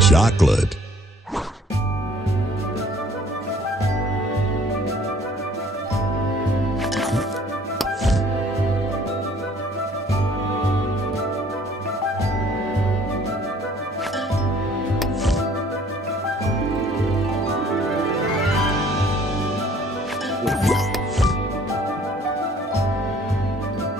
chocolate,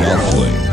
shuffling,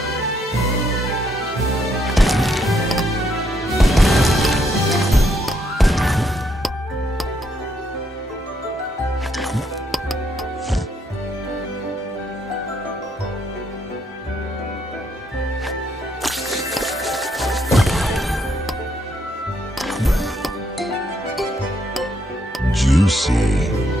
you see.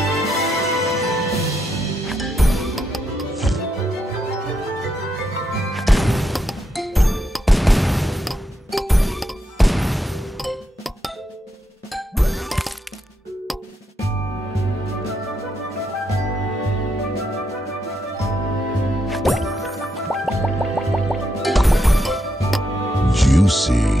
Juicy,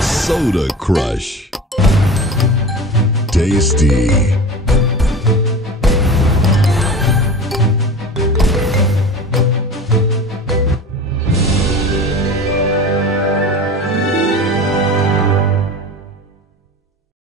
soda crush, tasty.